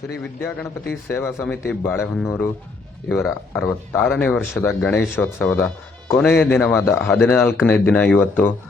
ಶ್ರೀ ವಿದ್ಯಾಗಣಪತಿ ಸೇವಾ ಸಮಿತಿ ಬಾಳೆಹೊನ್ನೂರು. ಇವರ ಅರವತ್ತಾರನೇ ವರ್ಷದ ಗಣೇಶೋತ್ಸವದ ಕೊನೆಯ ದಿನವಾದ ಹದಿನಾಲ್ಕನೇ ದಿನ ಇವತ್ತು.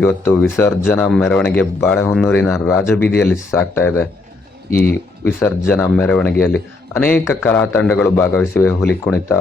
ಇವತ್ತು ವಿಸರ್ಜನಾ ಮೆರವಣಿಗೆ ಬಾಳೆಹೊನ್ನೂರಿನ ರಾಜಬೀದಿಯಲ್ಲಿ ಸಾಗ್ತಾ ಇದೆ. ಈ ವಿಸರ್ಜನಾ ಮೆರವಣಿಗೆಯಲ್ಲಿ ಅನೇಕ ಕಲಾ ತಂಡಗಳು ಭಾಗವಹಿಸಿವೆ. ಹುಲಿ ಕುಣಿತ,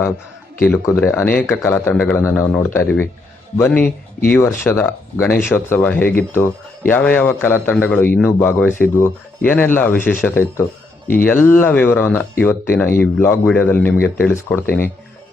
ಕೀಲು ಕುದುರೆ, ಅನೇಕ ಕಲಾ ತಂಡಗಳನ್ನು ನಾವು ನೋಡ್ತಾ ಇದ್ದೀವಿ. ಬನ್ನಿ, ಈ ವರ್ಷದ ಗಣೇಶೋತ್ಸವ ಹೇಗಿತ್ತು? ಯಾವ ಯಾವ ಕಲಾ ತಂಡಗಳು ಇನ್ನೂ ಭಾಗವಹಿಸಿದ್ವು? ಏನೆಲ್ಲ ವಿಶೇಷತೆ ಇತ್ತು? ಈ ಎಲ್ಲ ವಿವರವನ್ನು ಇವತ್ತಿನ ಈ ವ್ಲಾಗ್ ವಿಡಿಯೋದಲ್ಲಿ ನಿಮಗೆ ತಿಳಿಸ್ಕೊಡ್ತೀನಿ.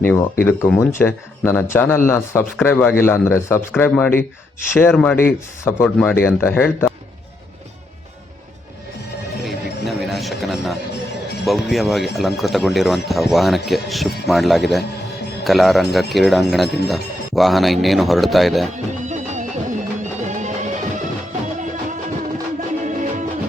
ನೀವು ಇದಕ್ಕೂ ಮುಂಚೆ ನನ್ನ ಚಾನಲ್ನ ಸಬ್ಸ್ಕ್ರೈಬ್ ಆಗಿಲ್ಲ ಅಂದರೆ ಸಬ್ಸ್ಕ್ರೈಬ್ ಮಾಡಿ, ಶೇರ್ ಮಾಡಿ, ಸಪೋರ್ಟ್ ಮಾಡಿ ಅಂತ ಹೇಳ್ತಾ ಈ ವಿಘ್ನ ವಿನಾಶಕನನ್ನು ಭವ್ಯವಾಗಿ ಅಲಂಕೃತಗೊಂಡಿರುವಂತಹ ವಾಹನಕ್ಕೆ ಶಿಫ್ಟ್ ಮಾಡಲಾಗಿದೆ. ಕಲಾರಂಗ ಕ್ರೀಡಾಂಗಣದಿಂದ ವಾಹನ ಇನ್ನೇನು ಹೊರಡ್ತಾ ಇದೆ.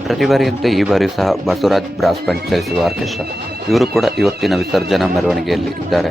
ಪ್ರತಿ ಬಾರಿಯಂತೆ ಈ ಬಾರಿ ಸಹ ಬಸವರಾಜ್ ಬ್ರಾಸ್ ಬ್ಯಾಂಡ್ ಚಲಿಸುವ ಆರ್ಕೆಸ್ಟ್ರಾ. ಇವರು ಕೂಡ ಇವತ್ತಿನ ವಿಸರ್ಜನಾ ಮೆರವಣಿಗೆಯಲ್ಲಿ ಇದ್ದಾರೆ.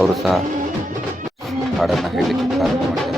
ಅವರು ಸಹ ಹಾಡನ್ನು ಹೇಳಲಿಕ್ಕೆ ಪ್ರಾರಂಭ ಮಾಡಿದ್ದಾರೆ.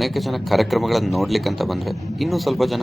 ಅನೇಕ ಜನ ಕಾರ್ಯಕ್ರಮಗಳನ್ನು ಅಂತ ಬಂದರೆ ಇನ್ನೂ ಸ್ವಲ್ಪ ಜನ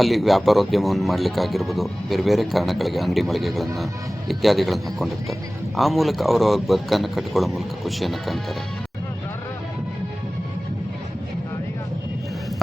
ಅಲ್ಲಿ ವ್ಯಾಪಾರೋದ್ಯಮವನ್ನು ಮಾಡಲಿಕ್ಕಾಗಿರ್ಬೋದು, ಬೇರೆ ಬೇರೆ ಕಾರಣಗಳಿಗೆ ಅಂಗಡಿ ಮಳಿಗೆಗಳನ್ನು ಇತ್ಯಾದಿಗಳನ್ನು ಹಾಕ್ಕೊಂಡಿರ್ತಾರೆ ಆ ಮೂಲಕ ಅವರು ಬದುಕನ್ನು ಕಟ್ಟಿಕೊಳ್ಳೋ ಮೂಲಕ ಖುಷಿಯನ್ನು ಕಾಣ್ತಾರೆ.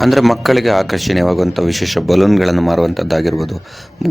ಅಂದರೆ ಮಕ್ಕಳಿಗೆ ಆಕರ್ಷಣೀಯವಾಗುವಂಥ ವಿಶೇಷ ಬಲೂನ್ಗಳನ್ನು ಮಾರುವಂಥದ್ದಾಗಿರ್ಬೋದು,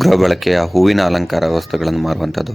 ಗೃಹ ಬಳಕೆಯ ಹೂವಿನ ಅಲಂಕಾರ ವಸ್ತುಗಳನ್ನು ಮಾರುವಂಥದ್ದು,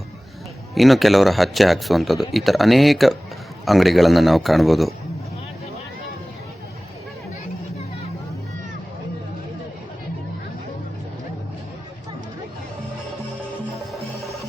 ಇನ್ನು ಕೆಲವರು ಹಚ್ಚೆ ಹಾಕಿಸುವಂಥದ್ದು, ಈ ಥರ ಅನೇಕ ಅಂಗಡಿಗಳನ್ನು ನಾವು ಕಾಣ್ಬೋದು.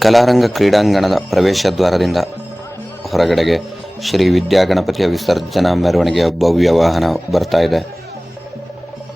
ಕಲಾರಂಗ ಕ್ರೀಡಾಂಗಣದ ಪ್ರವೇಶ ದ್ವಾರದಿಂದ ಹೊರಗಡೆಗೆ ಶ್ರೀ ವಿದ್ಯಾಗಣಪತಿಯ ವಿಸರ್ಜನಾ ಮೆರವಣಿಗೆಯ ಭವ್ಯ ವಾಹನ ಬರ್ತಾ ಇದೆ.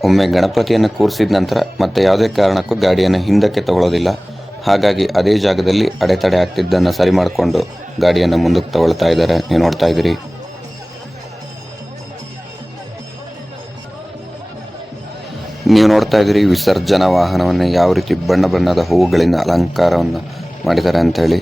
ಒಮ್ಮೆ ಗಣಪತಿಯನ್ನು ಕೂರಿಸಿದ ನಂತರ ಮತ್ತೆ ಯಾವುದೇ ಕಾರಣಕ್ಕೂ ಗಾಡಿಯನ್ನು ಹಿಂದಕ್ಕೆ ತಗೊಳ್ಳೋದಿಲ್ಲ ಹಾಗಾಗಿ ಅದೇ ಜಾಗದಲ್ಲಿ ಅಡೆತಡೆ ಆಗ್ತಿದ್ದನ್ನು ಸರಿ ಮಾಡಿಕೊಂಡು ಗಾಡಿಯನ್ನು ಮುಂದಕ್ಕೆ ತಗೊಳ್ತಾ ಇದ್ದಾರೆ. ನೀವು ನೋಡ್ತಾ ಇದ್ದೀರಿ. ನೀವು ನೋಡ್ತಾ ಇದ್ದೀರಿ ವಿಸರ್ಜನಾ ವಾಹನವನ್ನು ಯಾವ ರೀತಿ ಬಣ್ಣ ಬಣ್ಣದ ಹೂವುಗಳಿಂದ ಅಲಂಕಾರವನ್ನು ಮಾಡಿದ್ದಾರೆ ಅಂತ ಹೇಳಿ.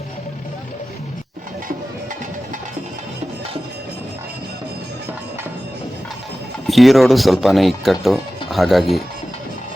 ಈ ರೋಡು ಸ್ವಲ್ಪನೇ ಇಕ್ಕಟ್ಟು. ಹಾಗಾಗಿ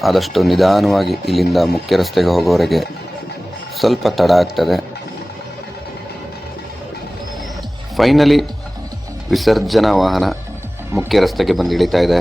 ಆದಷ್ಟು ನಿಧಾನವಾಗಿ ಇಲ್ಲಿಂದ ಮುಖ್ಯ ರಸ್ತೆಗೆ ಹೋಗೋವರೆಗೆ ಸ್ವಲ್ಪ ತಡ ಆಗ್ತದೆ. ಫೈನಲಿ ವಿಸರ್ಜನಾ ವಾಹನ ಮುಖ್ಯ ರಸ್ತೆಗೆ ಬಂದು ಇಳಿತಾ ಇದೆ.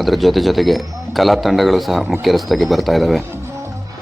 ಅದರ ಜೊತೆ ಜೊತೆಗೆ ಕಲಾ ತಂಡಗಳು ಸಹ ಮುಖ್ಯ ರಸ್ತೆಗೆ ಬರ್ತಾ ಇದ್ದಾವೆ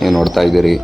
ನೀವು ನೋಡ್ತಾ ಇದ್ದೀರಿ.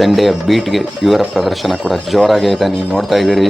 ಚಂಡೆಯ ಬೀಟ್ಗೆ ಇವರ ಪ್ರದರ್ಶನ ಕೂಡ ಜೋರಾಗೇ ಇದೆ ನೀವು ನೋಡ್ತಾ ಇದ್ದೀರಿ.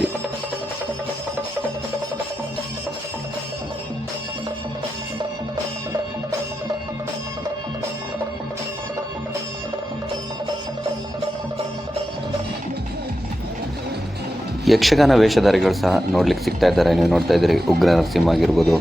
ಯಕ್ಷಗಾನ ವೇಷಧಾರಿಗಳು ಸಹ ನೋಡ್ಲಿಕ್ಕೆ ಸಿಗ್ತಾ ಇದ್ದಾರೆ. ನೀವು ನೋಡ್ತಾ ಇದ್ದೀರಿ, ಉಗ್ರ ನರಸಿಂಹ ಆಗಿರ್ಬೋದು,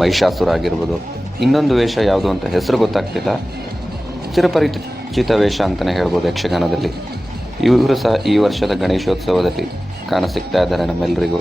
ಮಹಿಷಾಸುರ ಆಗಿರ್ಬೋದು. ಇನ್ನೊಂದು ವೇಷ ಯಾವುದು ಅಂತ ಹೆಸರು ಗೊತ್ತಾಗ್ತಿಲ್ಲ. ಚಿರಪರಿಚಿತ ವೇಷ ಅಂತಲೇ ಹೇಳ್ಬೋದು ಯಕ್ಷಗಾನದಲ್ಲಿ. ಇವರು ಸಹ ಈ ವರ್ಷದ ಗಣೇಶೋತ್ಸವದಲ್ಲಿ ಕಾಣಸಿಗ್ತಾ ಇದ್ದಾರೆ ನಮ್ಮೆಲ್ಲರಿಗೂ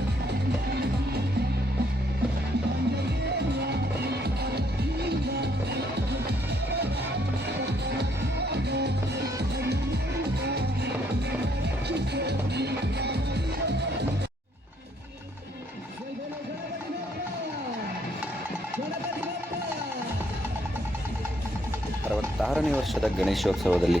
ಅರವತ್ತಾರನೇ ವರ್ಷದ ಗಣೇಶೋತ್ಸವದಲ್ಲಿ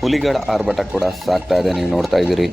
ಹುಲಿಗಳ ಆರ್ಭಟ ಕೂಡ ಸಾಕ್ತಾ ಇದೆ. ನೀವು ನೋಡ್ತಾ ಇದ್ದೀರಿ.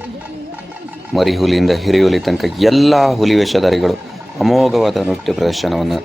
ಮರಿ ಹುಲಿಯಿಂದ ಹಿರಿ ಹುಲಿ ತನಕ ಎಲ್ಲ ಹುಲಿ ವೇಷಧಾರಿಗಳು ಅಮೋಘವಾದ ನೃತ್ಯ ಪ್ರದರ್ಶನವನ್ನು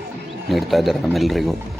ನೀಡ್ತಾ ಇದ್ದಾರೆ ನಮ್ಮೆಲ್ಲರಿಗೂ.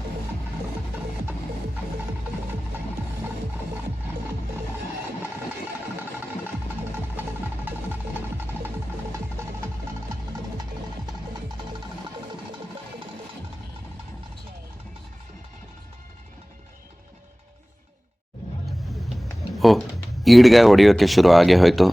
ಈಡ್ಗಾಯ ಹೊಡೆಯೋಕ್ಕೆ ಶುರು ಆಗೇ ಹೋಯಿತು.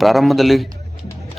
ಪ್ರಾರಂಭದಲ್ಲಿ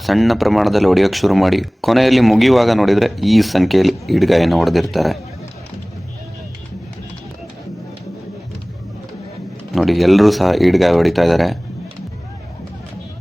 ಸಣ್ಣ ಪ್ರಮಾಣದಲ್ಲಿ ಹೊಡೆಯೋಕ್ಕೆ ಶುರು ಮಾಡಿ, ಕೊನೆಯಲ್ಲಿ ಮುಗಿಯುವಾಗ ನೋಡಿದರೆ ಈ ಸಂಖ್ಯೆಯಲ್ಲಿ ಈಡ್ಗಾಯನ್ನು ಹೊಡೆದಿರ್ತಾರೆ. ನೋಡಿ ಎಲ್ಲರೂ ಸಹ ಈಡ್ಗಾಯ ಹೊಡಿತಾ ಇದ್ದಾರೆ.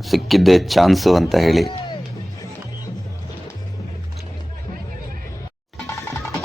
ಸಿಕ್ಕಿದ್ದೇ ಚಾನ್ಸು ಅಂತ ಹೇಳಿ.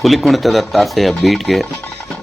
ಹುಲಿ ಕುಣಿತದ ತಾಸೆಯ ಬೀಟ್ಗೆ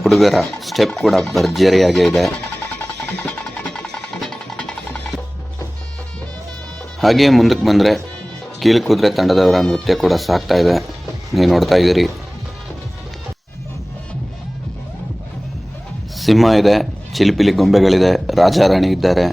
ಹುಡುಗರ ಸ್ಟೆಪ್ ಕೂಡ ಭರ್ಜರಿಯಾಗೇ ಇದೆ. ಹಾಗೆಯೇ ಮುಂದಕ್ಕೆ ಬಂದರೆ ಕೀಳುಕುದುರೆ ತಂಡದವರ ನೃತ್ಯ ಕೂಡ ಸಾಕ್ತಾ ಇದೆ. ನೀವು ನೋಡ್ತಾ ಇದ್ದೀರಿ. ಸಿಂಹ ಇದೆ, ಚಿಲಿಪಿಲಿ ಗೊಂಬೆಗಳಿದೆ, ರಾಜಾರಾಣಿ ಇದ್ದಾರೆ.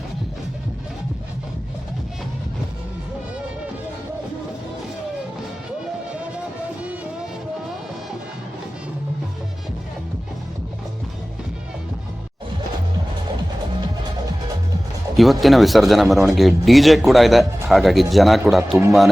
ಇವತ್ತಿನ ವಿಸರ್ಜನಾ ಮೆರವಣಿಗೆ ಡಿ ಜೆ ಕೂಡ ಇದೆ. ಹಾಗಾಗಿ ಜನ ಕೂಡ ತುಂಬಾ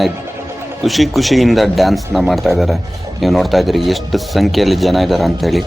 ಖುಷಿ ಖುಷಿಯಿಂದ ಡ್ಯಾನ್ಸ್ನ ಮಾಡ್ತಾ ಇದ್ದಾರೆ. ನೀವು ನೋಡ್ತಾ ಇದ್ದೀರಿ ಎಷ್ಟು ಸಂಖ್ಯೆಯಲ್ಲಿ ಜನ ಇದ್ದಾರೆ ಅಂತೇಳಿ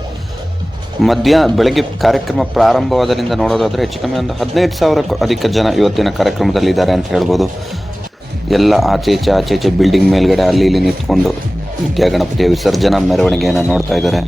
ಮಧ್ಯ ಬೆಳಗ್ಗೆ ಕಾರ್ಯಕ್ರಮ ಪ್ರಾರಂಭವಾದರಿಂದ ನೋಡೋದಾದರೆ ಹೆಚ್ಚು ಕಮ್ಮಿ ಒಂದು ಹದಿನೈದು ಸಾವಿರಕ್ಕೂ ಅಧಿಕ ಜನ ಇವತ್ತಿನ ಕಾರ್ಯಕ್ರಮದಲ್ಲಿ ಇದ್ದಾರೆ ಅಂತ ಹೇಳ್ಬೋದು. ಎಲ್ಲ ಆಚೆ ಈಚೆ ಆಚೆ ಈಚೆ ಬಿಲ್ಡಿಂಗ್ ಮೇಲ್ಗಡೆ ಅಲ್ಲಿ ಇಲ್ಲಿ ನಿಂತ್ಕೊಂಡು ವಿದ್ಯಾಗಣಪತಿಯ ವಿಸರ್ಜನಾ ಮೆರವಣಿಗೆಯನ್ನು ನೋಡ್ತಾ ಇದ್ದಾರೆ.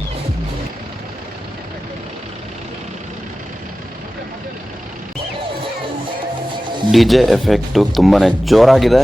ಡಿ ಜೆ ಎಫೆಕ್ಟು ತುಂಬಾ ಜೋರಾಗಿದೆ.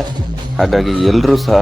ಹಾಗಾಗಿ ಎಲ್ಲರೂ ಸಹ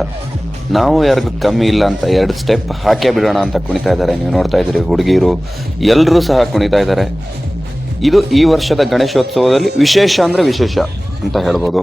ನಾವು ಯಾರಿಗೂ ಕಮ್ಮಿ ಇಲ್ಲ ಅಂತ ಎರಡು ಸ್ಟೆಪ್ ಹಾಕೇ ಬಿಡೋಣ ಅಂತ ಕುಣಿತಾ ಇದ್ದಾರೆ. ನೀವು ನೋಡ್ತಾ ಇದ್ದೀರಿ ಹುಡುಗಿರು ಎಲ್ಲರೂ ಸಹ ಕುಣಿತಾ ಇದ್ದಾರೆ. ಇದು ಈ ವರ್ಷದ ಗಣೇಶೋತ್ಸವದಲ್ಲಿ ವಿಶೇಷ ಅಂದರೆ ವಿಶೇಷ ಅಂತ ಹೇಳ್ಬೋದು.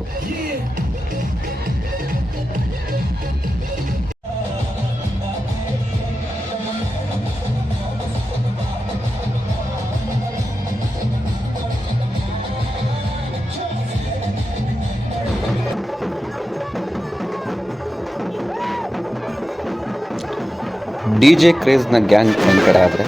ಡಿ ಜೆ ಕ್ರೇಜ್ನ ಗ್ಯಾಂಗ್ ಒಂದು ಕಡೆ ಆದರೆ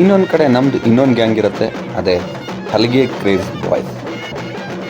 ಇನ್ನೊಂದು ಕಡೆ ನಮ್ಮದು ಇನ್ನೊಂದು ಗ್ಯಾಂಗ್ ಇರುತ್ತೆ, ಅದೇ ಹಲಿಗೆ ಕ್ರೇಜ್ ಬಾಯ್ಸ್.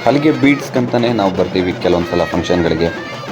ಹಲಿಗೆ ಬೀಟ್ಸ್ಗಂತಲೇ ನಾವು ಬರ್ತೀವಿ ಕೆಲವೊಂದು ಸಲ ಫಂಕ್ಷನ್ಗಳಿಗೆ.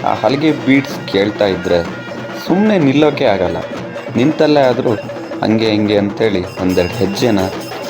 ಆ ಹಲಿಗೆ ಬೀಟ್ಸ್ ಕೇಳ್ತಾ ಇದ್ದರೆ ಸುಮ್ಮನೆ ನಿಲ್ಲೋಕೆ ಆಗಲ್ಲ. ನಿಂತಲ್ಲೇ ಆದರೂ ಹಂಗೆ ಹಿಂಗೆ ಅಂತೇಳಿ ಒಂದೆರಡು ಹೆಜ್ಜೆನ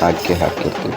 ಹಾಕಿ ಹಾಕಿರ್ತೀವಿ.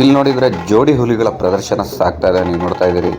ಇಲ್ಲಿ ನೋಡಿದರೆ ಜೋಡಿ ಹುಲಿಗಳ ಪ್ರದರ್ಶನ ಸಾಕ್ತಾ ಇದೆ, ನೀವು ನೋಡ್ತಾ ಇದ್ದೀರಿ.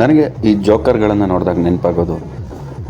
ನನಗೆ ಈ ಜೋಕರ್ಗಳನ್ನು ನೋಡಿದಾಗ ನೆನಪಾಗೋದು,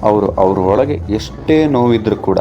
ಅವರು ಅವ್ರ ಒಳಗೆ ಎಷ್ಟೇ ನೋವಿದ್ರೂ ಕೂಡ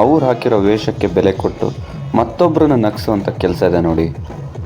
ಅವ್ರು ಹಾಕಿರೋ ವೇಷಕ್ಕೆ ಬೆಲೆ ಕೊಟ್ಟು ಮತ್ತೊಬ್ಬರನ್ನ ನಗಿಸುವಂಥ ಕೆಲಸ ಇದೆ ನೋಡಿ.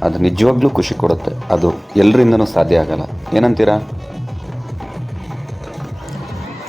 ಅದು ನಿಜವಾಗ್ಲೂ ಖುಷಿ ಕೊಡುತ್ತೆ. ಅದು ಎಲ್ಲರಿಂದನೂ ಸಾಧ್ಯ ಆಗಲ್ಲ. ಏನಂತೀರಾ?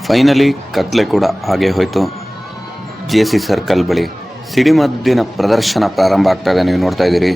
ಫೈನಲಿ ಕತ್ಲೆ ಕೂಡ ಹಾಗೆ ಹೋಯಿತು. ಜೆ ಸಿ ಸರ್ಕಲ್ ಬಳಿ ಸಿಡಿಮದ್ದಿನ ಪ್ರದರ್ಶನ ಪ್ರಾರಂಭ ಆಗ್ತಾ ಇದೆ, ನೀವು ನೋಡ್ತಾ ಇದ್ದೀರಿ.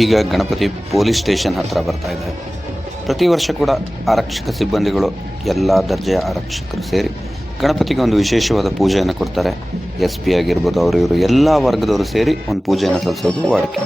ಈಗ ಗಣಪತಿ ಪೊಲೀಸ್ ಸ್ಟೇಷನ್ ಹತ್ರ ಬರ್ತಾ ಇದೆ. ಪ್ರತಿ ವರ್ಷ ಕೂಡ ಆರಕ್ಷಕ ಸಿಬ್ಬಂದಿಗಳು ಎಲ್ಲ ದರ್ಜೆಯ ಆರಕ್ಷಕರು ಸೇರಿ ಗಣಪತಿಗೆ ಒಂದು ವಿಶೇಷವಾದ ಪೂಜೆಯನ್ನು ಕೊಡ್ತಾರೆ. ಎಸ್ ಪಿ ಆಗಿರ್ಬೋದು ಅವರು ಇವರು ಎಲ್ಲ ವರ್ಗದವರು ಸೇರಿ ಒಂದು ಪೂಜೆಯನ್ನು ಸಲ್ಲಿಸೋದು ವಾಡಿಕೆ.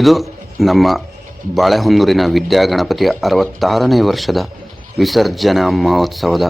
ಇದು ನಮ್ಮ ಬಾಳೆಹೊನ್ನೂರಿನ ವಿದ್ಯಾ ಗಣಪತಿಯ ಅರವತ್ತಾರನೇ ವರ್ಷದ ವಿಸರ್ಜನಾ ಮಹೋತ್ಸವದ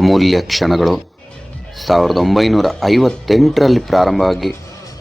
ಅಮೂಲ್ಯ ಕ್ಷಣಗಳು. ಸಾವಿರದ ಒಂಬೈನೂರ ಐವತ್ತೆಂಟರಲ್ಲಿ ಪ್ರಾರಂಭವಾಗಿ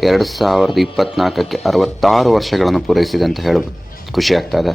ಎರಡು ಸಾವಿರದ ಇಪ್ಪತ್ತ್ನಾಲ್ಕಕ್ಕೆ ಅರವತ್ತಾರು ವರ್ಷಗಳನ್ನು ಪೂರೈಸಿದೆ ಅಂತ ಹೇಳಬಹುದು ಖುಷಿ ಆಗ್ತಾ ಇದೆ.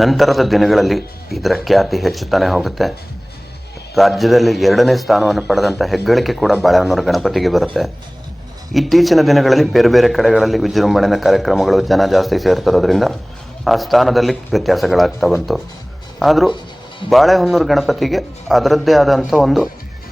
ನಂತರದ ದಿನಗಳಲ್ಲಿ ಇದರ ಖ್ಯಾತಿ ಹೆಚ್ಚುತ್ತಾನೆ ಹೋಗುತ್ತೆ. ರಾಜ್ಯದಲ್ಲಿ ಎರಡನೇ ಸ್ಥಾನವನ್ನು ಪಡೆದಂಥ ಹೆಗ್ಗಳಿಕೆ ಕೂಡ ಬಾಳೆಹೊನ್ನೂರು ಗಣಪತಿಗೆ ಬರುತ್ತೆ. ಇತ್ತೀಚಿನ ದಿನಗಳಲ್ಲಿ ಬೇರೆ ಬೇರೆ ಕಡೆಗಳಲ್ಲಿ ವಿಜೃಂಭಣೆಯ ಕಾರ್ಯಕ್ರಮಗಳು ಜನ ಜಾಸ್ತಿ ಸೇರ್ತಿರೋದ್ರಿಂದ ಆ ಸ್ಥಾನದಲ್ಲಿ ವ್ಯತ್ಯಾಸಗಳಾಗ್ತಾ ಬಂತು. ಆದರೂ ಬಾಳೆಹೊನ್ನೂರು ಗಣಪತಿಗೆ ಅದರದ್ದೇ ಆದಂಥ ಒಂದು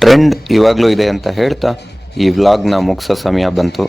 ಟ್ರೆಂಡ್ ಇವಾಗಲೂ ಇದೆ ಅಂತ ಹೇಳ್ತಾ ಈ ವ್ಲಾಗ್ನ ಮುಗಿಸೋ ಸಮಯ ಬಂತು.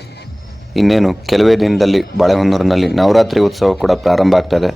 ಇನ್ನೇನು, ಕೆಲವೇ ದಿನದಲ್ಲಿ ಬಾಳೆಹೊನ್ನೂರಿನಲ್ಲಿ ನವರಾತ್ರಿ ಉತ್ಸವ ಕೂಡ ಪ್ರಾರಂಭ ಆಗ್ತದೆ.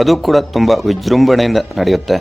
ಅದು ಕೂಡ ತುಂಬ ವಿಜೃಂಭಣೆಯಿಂದ ನಡೆಯುತ್ತೆ.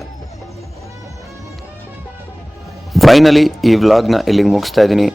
ಫೈನಲಿ ಈ ವ್ಲಾಗ್ನ ಇಲ್ಲಿಗೆ ಮುಗಿಸ್ತಾ ಇದ್ದೀನಿ.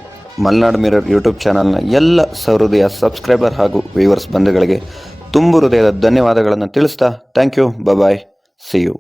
ಮಲ್ನಾಡ್ ಮಿರರ್ ಯೂಟ್ಯೂಬ್ ಚಾನಲ್ನ ಎಲ್ಲ ಸಹೃದಯ ಸಬ್ಸ್ಕ್ರೈಬರ್ ಹಾಗೂ ವ್ಯೂವರ್ಸ್ ಬಂಧುಗಳಿಗೆ ತುಂಬು ಹೃದಯದ ಧನ್ಯವಾದಗಳನ್ನು ತಿಳಿಸ್ತಾ thank you bye see you